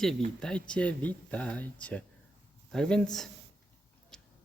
Witajcie, witajcie. Tak więc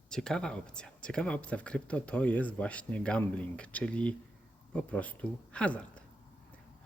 ciekawa opcja. Ciekawa opcja w krypto to jest właśnie gambling, czyli po prostu hazard.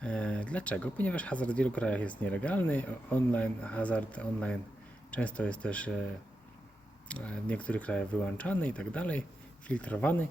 E, dlaczego? Ponieważ hazard w wielu krajach jest nielegalny, online, hazard online często jest też e, e, w niektórych krajach wyłączany i tak dalej, filtrowany,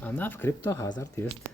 a na w krypto hazard jest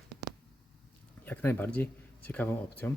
jak najbardziej ciekawą opcją.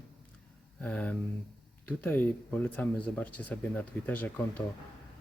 Tutaj polecamy, zobaczcie sobie na Twitterze konto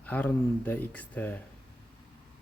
arndxt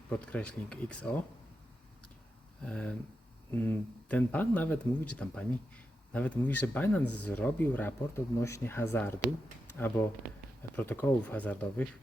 podkreśnik XO. Em, mm, Ten pan nawet mówi, czy tam pani, nawet mówi, że Binance zrobił raport odnośnie hazardu albo protokołów hazardowych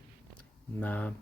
na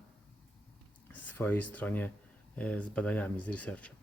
swojej stronie e, z badaniami, z researchem.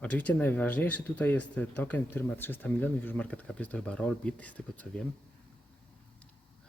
Oczywiście najważniejszy tutaj jest token, który ma 300 milionów już market cap, jest to chyba Rollbit, z tego co wiem.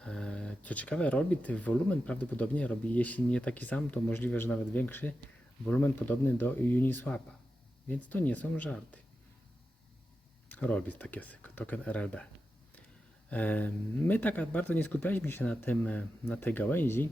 E, Co ciekawe, Rollbit wolumen prawdopodobnie robi, jeśli nie taki sam, to możliwe, że nawet większy, wolumen podobny do Uniswapa. Więc to nie są żarty. Rollbit tak jest, token RLB. E, My tak bardzo nie skupialiśmy się na, tym, e, na tej gałęzi.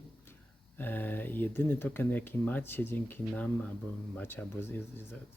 Jedyny token, jaki macie dzięki nam, albo macie, albo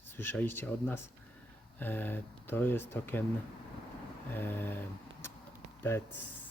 słyszeliście od nas, to jest token BETS.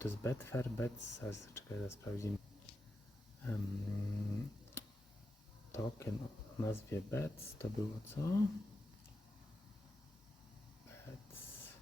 To jest Betfair, BETS, zaraz, czekaj, zaraz sprawdzimy. Em, token o nazwie BETS to było co? BETS.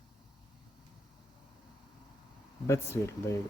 Betswill, do jego.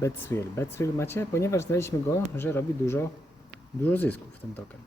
Betswill. Betswill macie, ponieważ znaleźliśmy go, że robi dużo, dużo zysków ten token.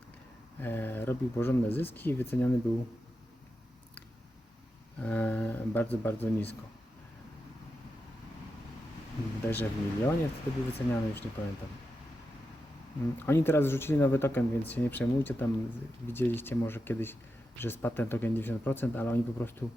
E, robił porządne zyski i wyceniany był e, bardzo, bardzo nisko. Bodajże w milionie wtedy był wyceniany, już nie pamiętam. Mm, Oni teraz zrzucili nowy token, więc się nie przejmujcie. Tam widzieliście może kiedyś, że spadł ten token 90%, ale oni po prostu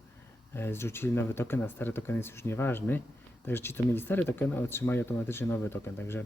e, zrzucili nowy token, a stary token jest już nieważny. Także ci, co mieli stary token, otrzymali automatycznie nowy token. Także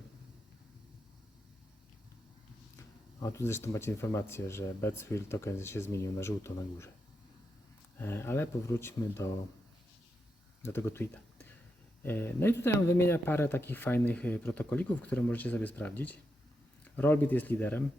o, tu zresztą macie informację, że Betsfield token się zmienił na żółto na górze. E, Ale powróćmy do, do tego tweeta. E, No i tutaj on wymienia parę takich fajnych e, protokolików, które możecie sobie sprawdzić. Rollbit jest liderem.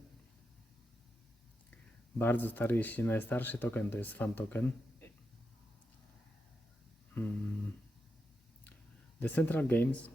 Bardzo stary, jeśli najstarszy token to jest fan token. Mm. The Central Games.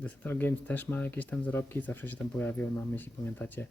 The Central Games też ma jakieś tam zarobki, zawsze się tam pojawią nam, jeśli pamiętacie,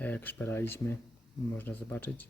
e, jak szperaliśmy, można zobaczyć.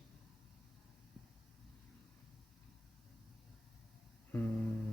Mm.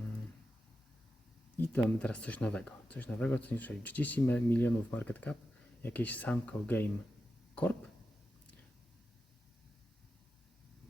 I tu mamy teraz coś nowego. Coś nowego, co nie słyszeli. 30 me- milionów market cap, jakieś Sanko Game Corp.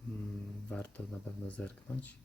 Mm, warto na pewno zerknąć.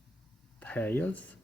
Tails.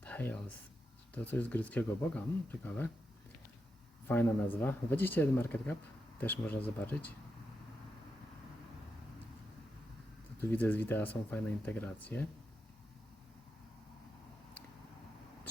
Tails. To coś z greckiego boga. Mm, ciekawe. Fajna nazwa. 21 market cap. Też można zobaczyć. To tu widzę z wideo są fajne integracje.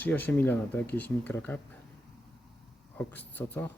3,8 miliona to jakiś microcap. Ox co co?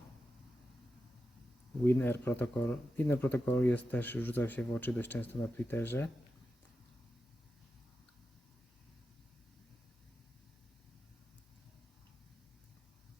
Winner Protocol. Winner Protocol jest też, rzucał się w oczy dość często na Twitterze.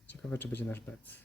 Ciekawe, czy będzie nasz bec.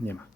Nie ma.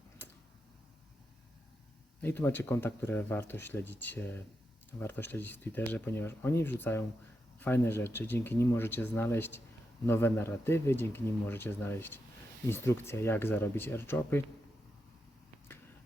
No i tu macie konta, które warto śledzić, e, warto śledzić w Twitterze, ponieważ oni wrzucają fajne rzeczy. Dzięki nim możecie znaleźć nowe narratywy, dzięki nim możecie znaleźć instrukcje, jak zarobić airdropy.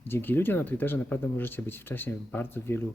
Dzięki ludziom na Twitterze naprawdę możecie być wcześniej w bardzo wielu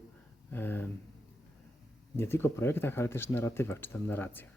nie tylko projektach, ale też narratywach, czy tam narracjach.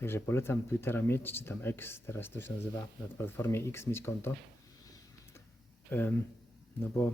Także polecam Twittera mieć, czy tam X, teraz to się nazywa, na platformie X mieć konto. No bo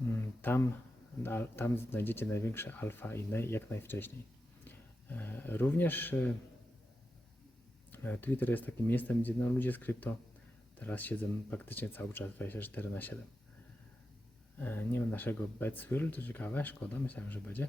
mm, tam, tam znajdziecie największe alfa i jak najwcześniej. E, Również e, e, Twitter jest takim miejscem, gdzie no, ludzie z krypto teraz siedzą praktycznie cały czas 24 na 7. E, Nie ma naszego Betswill, to ciekawe, szkoda, myślałem, że będzie.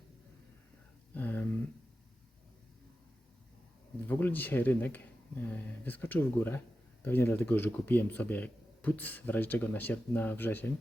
W ogóle dzisiaj rynek wyskoczył w górę, pewnie dlatego, że kupiłem sobie puc, w razie czego na, na wrzesień.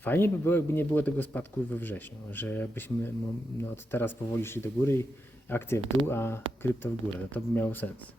Fajnie by było, jakby nie było tego spadku we wrześniu, że jakbyśmy no, no, od teraz powoli szli do góry akcje w dół, a krypto w górę. No to by miało sens.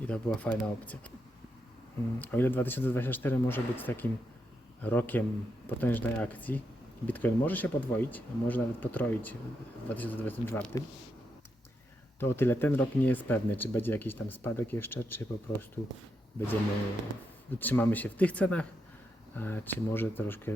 I to była fajna opcja. Mm, O ile 2024 może być takim rokiem potężnej akcji, Bitcoin może się podwoić, a może nawet potroić w 2024, to o tyle ten rok nie jest pewny, czy będzie jakiś tam spadek jeszcze, czy po prostu będziemy, utrzymamy się w tych cenach, czy może troszkę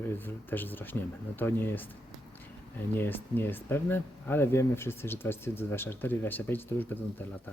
też wzrośniemy. No to nie jest, nie jest, nie jest pewne, ale wiemy wszyscy, że 2024-2025 to już będą te lata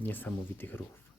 niesamowitych ruchów.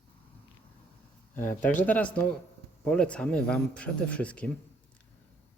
E, Także teraz no, polecamy Wam przede wszystkim,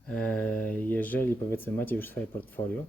e, jeżeli powiedzmy macie już swoje portfolio,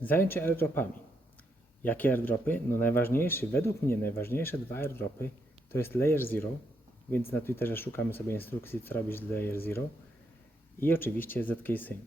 zająć się airdropami. Jakie airdropy? No najważniejszy, według mnie najważniejsze dwa airdropy to jest Layer Zero, więc na Twitterze szukamy sobie instrukcji, co robić z Layer Zero i oczywiście ZK Sync.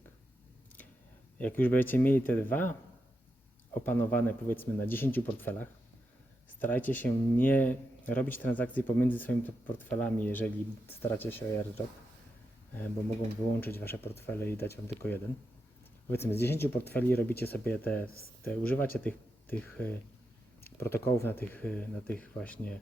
Jak już będziecie mieli te dwa opanowane powiedzmy na 10 portfelach, starajcie się nie robić transakcji pomiędzy swoimi portfelami, jeżeli staracie się o airdrop, e, bo mogą wyłączyć wasze portfele i dać wam tylko jeden. Powiedzmy z 10 portfeli robicie sobie te, te używacie tych, tych e, protokołów na tych, e, na tych właśnie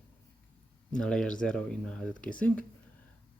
na Layer 0 i na ZK Sync,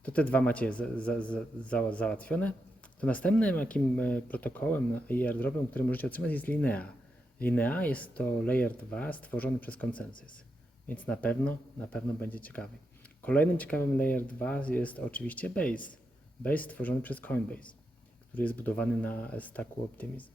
to te dwa macie za, za, za, za, załatwione. To następnym jakim e, protokołem i airdropem, który możecie otrzymać jest Linea. Linea jest to Layer 2 stworzony przez Consensus, więc na pewno, na pewno będzie ciekawy. Kolejnym ciekawym Layer 2 jest oczywiście Base. Base stworzony przez Coinbase, który jest budowany na stacku Optimism.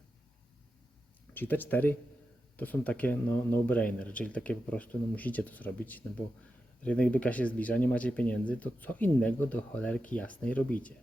Czyli te cztery to są takie no, no-brainer, czyli takie po prostu no, musicie to zrobić, no bo rynek byka się zbliża, nie macie pieniędzy, to co innego do cholerki jasnej robicie.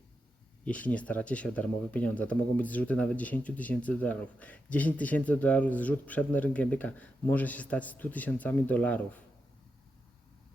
Jeśli nie staracie się o darmowe pieniądze, to mogą być zrzuty nawet 10 tysięcy dolarów. 10 tysięcy dolarów zrzut przed rynkiem byka może się stać 100 tysiącami dolarów.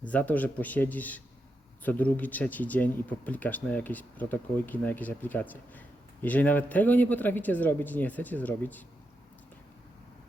Za to, że posiedzisz co drugi, trzeci dzień i poplikasz na jakieś protokołiki, na jakieś aplikacje. Jeżeli nawet tego nie potraficie zrobić i nie chcecie zrobić,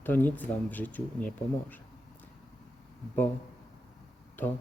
to nic Wam w życiu nie pomoże. Bo to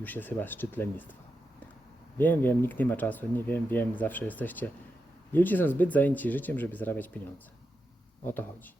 już jest chyba szczyt lenistwa. Wiem, wiem, nikt nie ma czasu, nie wiem, wiem, zawsze jesteście. Ludzie są zbyt zajęci życiem, żeby zarabiać pieniądze. O to chodzi.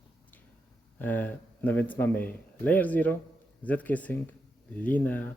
E, no więc mamy Layer Zero, ZK Sync, Linea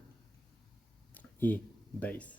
i Base.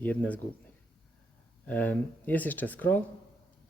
Jedne z głównych. Em, Jest jeszcze Scroll,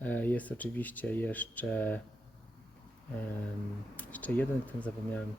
e, jest oczywiście jeszcze jeszcze jeden, ten zapomniałem,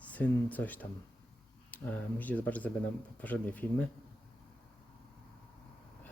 syn coś tam. E, Musicie zobaczyć sobie na poprzednie filmy.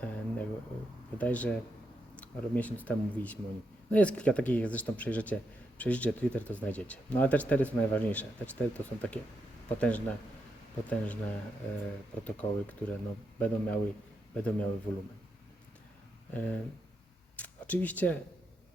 Em, jak- Wydaje, że rok miesiąc temu mówiliśmy o nim. No jest kilka takich, zresztą przejrzycie, przejrzycie Twitter, to znajdziecie. No ale te cztery są najważniejsze. Te cztery to są takie potężne, potężne e, protokoły, które no, będą, miały, będą miały wolumen. E, oczywiście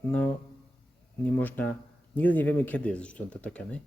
no, nie można, nigdy nie wiemy kiedy zrzucą te tokeny,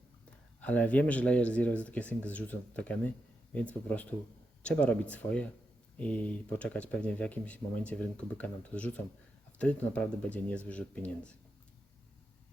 ale wiemy, że Layer Zero i ZK Sync zrzucą tokeny, więc po prostu trzeba robić swoje i poczekać pewnie w jakimś momencie w rynku byka nam to zrzucą, a wtedy to naprawdę będzie niezły rzut pieniędzy.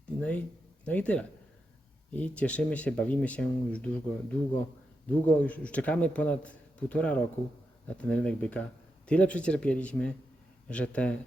No i, no i tyle. I cieszymy się, bawimy się już długo, długo, długo już, już czekamy ponad półtora roku na ten rynek byka. Tyle przecierpieliśmy, że te,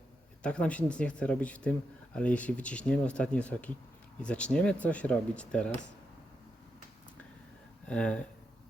tak nam się nic nie chce robić w tym, ale jeśli wyciśniemy ostatnie soki i zaczniemy coś robić teraz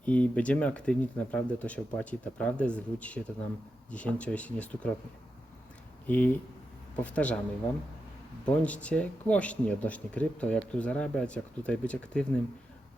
i będziemy aktywni, to naprawdę to się opłaci, naprawdę zwróci się to nam dziesięcio, jeśli nie stukrotnie. I powtarzamy Wam, bądźcie głośni odnośnie krypto, jak tu zarabiać, jak tutaj być aktywnym,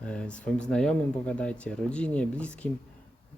e, swoim znajomym powiadajcie, rodzinie, bliskim,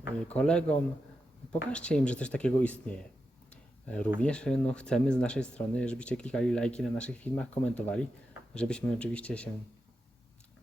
e, kolegom. Pokażcie im, że coś takiego istnieje. E, Również e, no, chcemy z naszej strony, żebyście klikali lajki na naszych filmach, komentowali, żebyśmy oczywiście się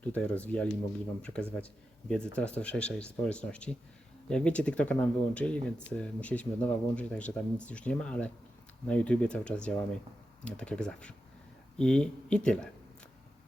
tutaj rozwijali i mogli Wam przekazywać wiedzę coraz to szerszej społeczności. Jak wiecie, TikToka nam wyłączyli, więc e, musieliśmy od nowa włączyć, także tam nic już nie ma, ale na YouTubie cały czas działamy e, tak jak zawsze. I, I tyle.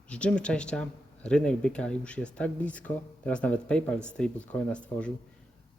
Życzymy szczęścia. Rynek byka już jest tak blisko. Teraz nawet PayPal stablecoina stworzył,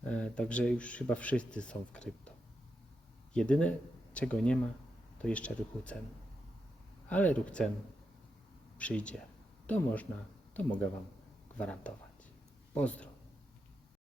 e, także już chyba wszyscy są w krypto. Jedyne, czego nie ma, to jeszcze ruchu cen. Ale ruch cen przyjdzie. To można, to mogę Wam gwarantować. Postro.